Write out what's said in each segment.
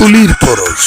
তুলির পরশ।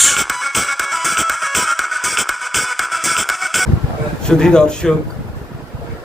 সুধী দর্শক,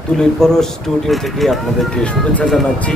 তুলির পরশ স্টুডিও থেকে আপনাদেরকে শুভেচ্ছা জানাচ্ছি।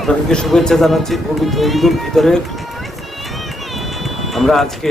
আপনাদেরকে শুভেচ্ছা জানাচ্ছি পবিত্র ঈদুল ভিতরের আমরা আজকে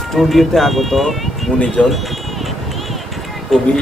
স্টুডিওতে আগত মনিজন, কবি,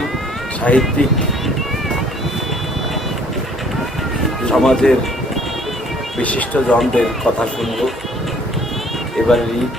সাহিত্যিক, সমাজের বিশিষ্ট জনদের কথা শুনব। এবারের ঈদ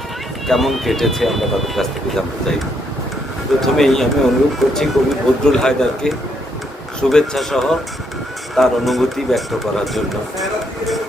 কেমন কেটেছে আমরা তাদের কাছ থেকে জানতে চাই। প্রথমেই আমি অনুরোধ করছি কবি বদরুল হায়দারকে শুভেচ্ছা সহ তার অনুভূতি ব্যক্ত করার জন্য।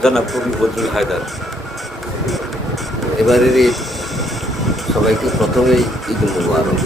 জনাব কবি বদরুল হায়দার। এবারের ঈদ সবাইকে প্রথমেই ঈদ মুবারক।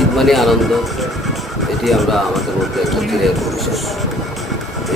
ঈদ মানে আনন্দ, এটি আমরা আমাদের মধ্যে একটা চিরের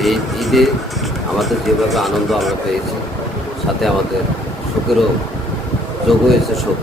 এই ঈদে আমাদের যেভাবে আনন্দ আমরা পেয়েছি, সাথে আমাদের শোকেরও যোগ হয়েছে শোক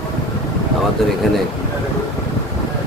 আমাদের এখানে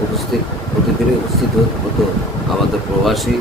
উপস্থিত, প্রতিদিনই উপস্থিত হতো আমাদের প্রবাসী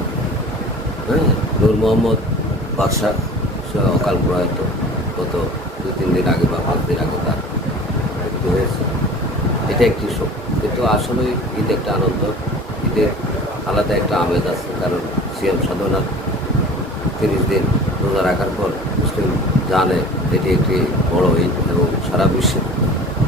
হ্যাঁ নূর মোহাম্মদ বাদশাহ, সে অকাল প্রয়াত, গত দু তিন দিন আগে বা পাঁচ দিন আগে তার মৃত্যু হয়েছে। এটা একটি শোক কিন্তু আসলে ঈদ একটা আনন্দ। ঈদের আলাদা একটা আমেজ আছে, কারণ সিএম সাধনার তিরিশ দিন রোজা রাখার পর মুসলিম জানে এটি একটি বড় ঈদ এবং সারা বিশ্বে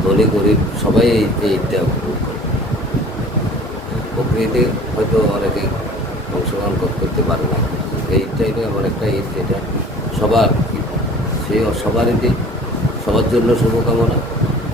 ধনী, গরিব সবাই এই ঈদটা উপভোগ করে। বকরিতে হয়তো অনেকে অংশগ্রহণ করতে পারে না। এই ঈদটা এটা এমন একটা ঈদ যেটা সবার। সেই সবার ঈদে সবার জন্য শুভকামনা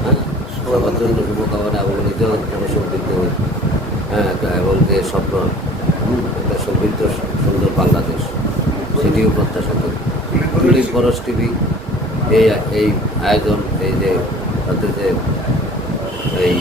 হ্যাঁ? সবার জন্য শুভকামনা এবং নিজেও যেন সমৃদ্ধ হই হ্যাঁ একটা- এবং যে স্বপ্ন, একটা সমৃদ্ধ, সুন্দর বাংলাদেশ। সেটিও প্রত্যাশা করি। তুলির পরশ টিভি এই এই আয়োজন এই যে তাদের যে এই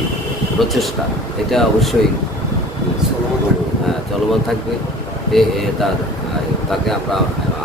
প্রচেষ্টা এটা অবশ্যই হ্যাঁ, চলমান থাকবে। তার তাকে আমরা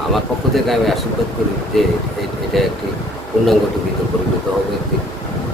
আমার পক্ষ থেকে আমি আশীর্বাদ করি যে এটা একটি পূর্ণাঙ্গ টিভিতে পরিণত হবে একটি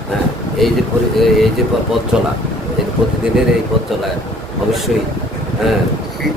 হ্যাঁ এই যে এই যে পথ চলা এই প্রতিদিনের এই পথ চলায় অবশ্যই হ্যাঁ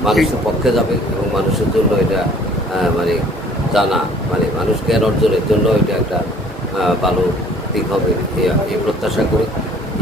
মানুষের পক্ষে যাবে এবং মানুষের জন্য এটা মানে জানা মানে মানুষ জ্ঞান অর্জনের জন্য এটা একটা ভালো দিক হবে এই- প্রত্যাশা করি।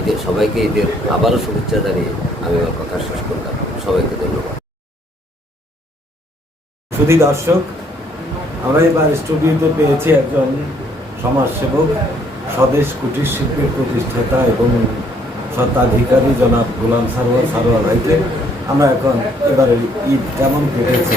ঈদের সবাইকে ঈদের আবারও শুভেচ্ছা জানিয়ে আমি আমার কথা শেষ করলাম। সবাইকে ধন্যবাদ। সুধী দর্শক, আমরা এবার স্টুডিওতে পেয়েছি একজন সমাজসেবক, স্বদেশ কুটির শিল্পের প্রতিষ্ঠাতা এবং স্বত্বাধিকারী জনাব গোলাম সারোয়ার সারোয়ার ভাইকে। আমরা এখন এবারে ঈদ কেমন কেটেছে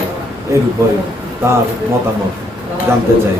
এর উপরে তার মতামত জানতে চাই।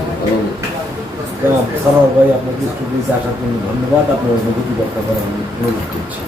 জনাব সারোয়ার ভাই আপনাকে স্টুডিওতে আসার জন্য ধন্যবাদ। আপনার অনুভূতি ব্যক্ত করার আমি অনুরোধ করছি।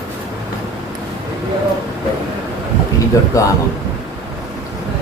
আনন্দ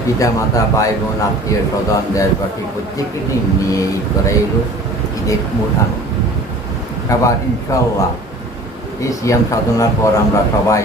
পিতা মাতা ভাই বোন আত্মীয় স্বজন দেশবাসী প্রত্যেককে দিন নিয়ে ঈদ করা এলো ঈদের মূল আনন্দ। আবার ইনশাল্লাহ এই সিয়াম সাধনার পর আমরা সবাই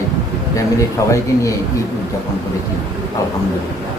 ফ্যামিলির সবাইকে নিয়ে ঈদ উদযাপন করেছি আলহামদুলিল্লাহ।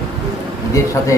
ঈদের সাথে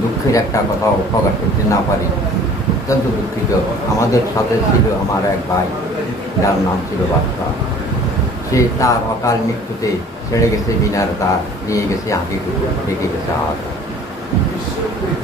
দুঃখের একটা কথাও প্রকাশ করতে না পারি। অত্যন্ত দুঃখিত। আমাদের সাথে ছিল আমার এক ভাই, যার নাম ছিল বাদশাহ। সে তার অকাল মৃত্যুতে ছেড়ে গেছে, বিনার তার নিয়ে গেছে, হাঁটি রেখে গেছে, হাত।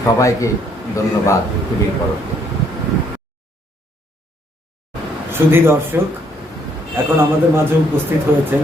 সবাইকে ধন্যবাদ তুলির পরতে সুধী দর্শক, এখন আমাদের মাঝে উপস্থিত হয়েছেন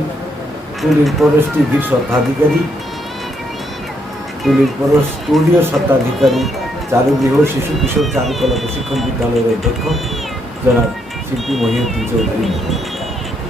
তুলির পরশ টিভির স্বত্বাধিকারী তুলির পরশ স্টুডিও স্বত্বাধিকারী চারুগৃহ শিশু কিশোর চারুকলা প্রশিক্ষণ বিদ্যালয়ের অধ্যক্ষ জনাব শিল্পী মহিউদ্দিন চৌধুরী।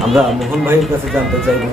আমরা মোহন ভাইয়ের কাছে জানতে চাইব,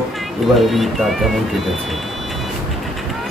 এবার ঈদ তার কেমন কেটেছে?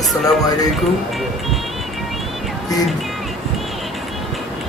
আসসালামু আলাইকুম। ঈদ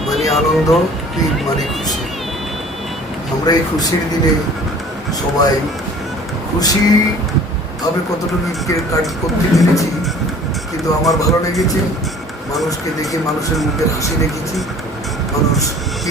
মানে আনন্দ, ঈদ মানে খুশি। আমরা এই খুশির দিনে সবাই খুশি ভাবে কতটুকু ঈদকে কাজ করতে পেরেছি কিন্তু আমার ভালো লেগেছে। মানুষকে দেখে, মানুষের মুখের হাসি দেখেছি। মানুষ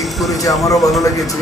ঈদ করেছে, আমারও ভালো লেগেছে।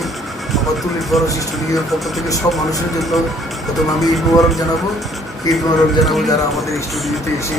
আমার তুলির ফরস স্টুডিওর পক্ষ থেকে সব মানুষের জন্য প্রথমে আমি ঈদ মুবারক জানাব। ঈদ মুবারক জানাব যারা আমাদের স্টুডিওতে এসে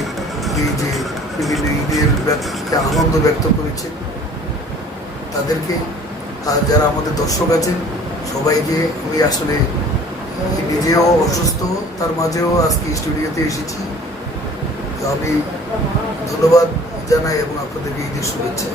এই যে বিভিন্ন ঈদের আনন্দ ব্যক্ত করেছে। তাদেরকে আর যারা আমাদের দর্শক আছেন, সবাইকে আমি আসলে নিজেও অসুস্থ, তার মাঝেও আজকে স্টুডিওতে এসেছি। তো আমি ধন্যবাদ জানাই এবং আপনাদেরকে ঈদের শুভেচ্ছা।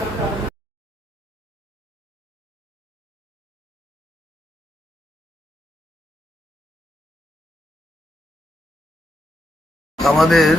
আমাদের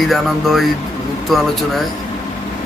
ঈদ, আনন্দ, ঈদ মুক্ত আলোচনায়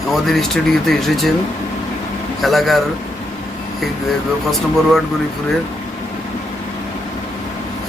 আমাদের স্টুডিওতে এসেছেন এলাকার এই পাঁচ নম্বর ওয়ার্ড গরিপুরের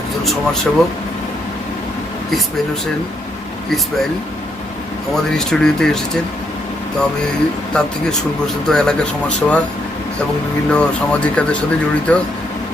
একজন সমাজসেবক, ইসমাইল হোসেন ইসমাইল। আমাদের স্টুডিওতে এসেছেন। তো আমি তার থেকে শুনব সে তো এলাকার সমাজসেবা এবং বিভিন্ন সামাজিক কাজের সাথে জড়িত।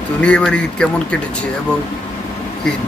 তো উনি এবার ঈদ কেমন কেটেছে এবং ঈদ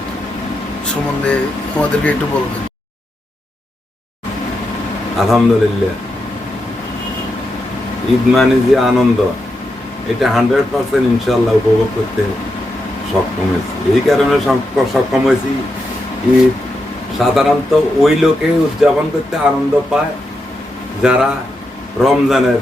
সম্বন্ধে আমাদেরকে একটু বলবেন। আলহামদুলিল্লাহ। ঈদ মানে যে আনন্দ, এটা হান্ড্রেড পার্সেন্ট ইনশাল্লাহ উপভোগ করতে সক্ষম হয়েছি। এই কারণে সক- সক্ষম হয়েছি ঈদ সাধারণত ওই লোকে উদযাপন করতে আনন্দ পায় যারা রমজানের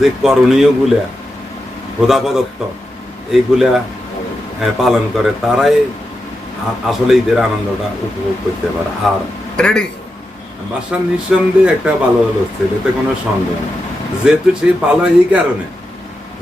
যে করণীয়গুলা খোদা প্রদত্ত এইগুলা পালন করে তারাই আসলে ঈদের আনন্দটা উপভোগ করতে পারে। আর বাসার নিঃসন্দেহে একটা ভালো হলো এতে কোনো সন্দেহ নেই। যেহেতু সে ভালো এই কারণে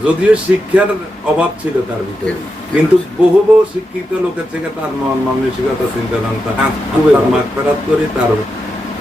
যদিও শিক্ষার অভাব ছিল তার ভিতরে কিন্তু বহু বহু শিক্ষিত লোকের থেকে তার মন মানসিকতা চিন্তাধারা খুবই মাগফেরাত করি তার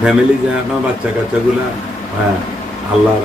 ফ্যামিলি যেন বাচ্চা কাচ্চা গুলা হ্যাঁ আল্লাহর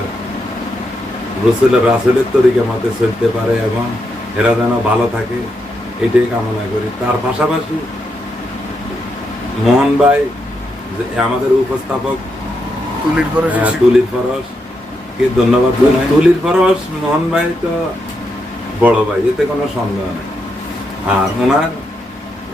রসুলের রাসুলের তরিকে মতে চলতে পারে এবং এরা যেন ভালো থাকে এটাই কামনা করি। তার পাশাপাশি মোহন ভাই যে আমাদের উপস্থাপক তুলির পরে হ্যাঁ, তুলির ফরস কে ধন্যবাদ তুলির ফরস মোহন ভাই তো বড় ভাই এতে কোনো সন্দেহ নেই। আর ওনার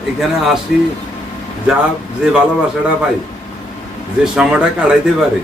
এখানে আসি যা যে ভালোবাসাটা পাই যে সময়টা কাটাইতে পারে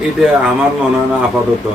এটা আমার মনে হয় না আপাতত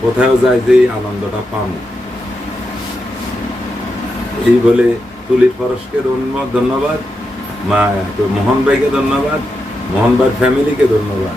কোথাও যায় যে আনন্দটা পাবো এই বলে তুলির ধন্য- ধন্যবাদ মা তো মোহন ভাইকে ধন্যবাদ মোহন ভাইয়ের ফ্যামিলিকে ধন্যবাদ।